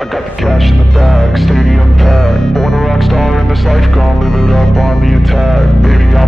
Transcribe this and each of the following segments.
I got the cash in the bag, stadium packed. Born a rock star in this life, gone live it up on the attack. Baby, I'm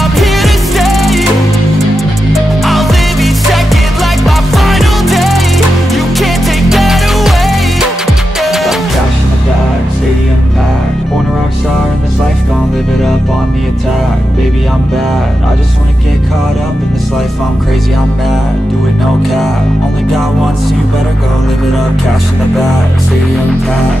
up Cash in the bag, stadium packed